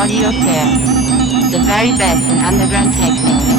Audio Fair. The very best in underground techno.